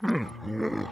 Mm-hmm.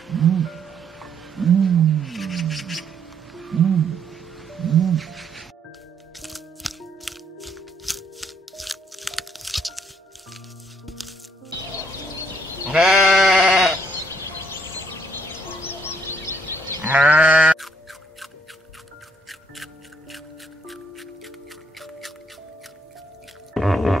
Oh.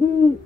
Ooh.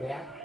bé.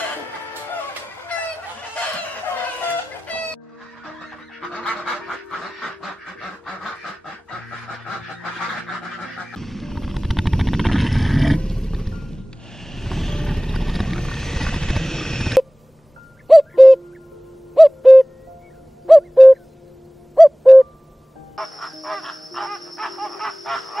ha ha ha ha ha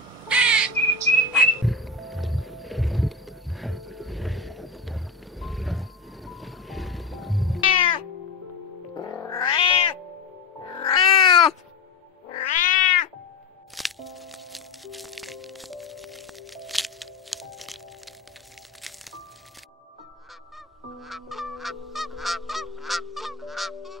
Ow!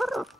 Ha ha ha!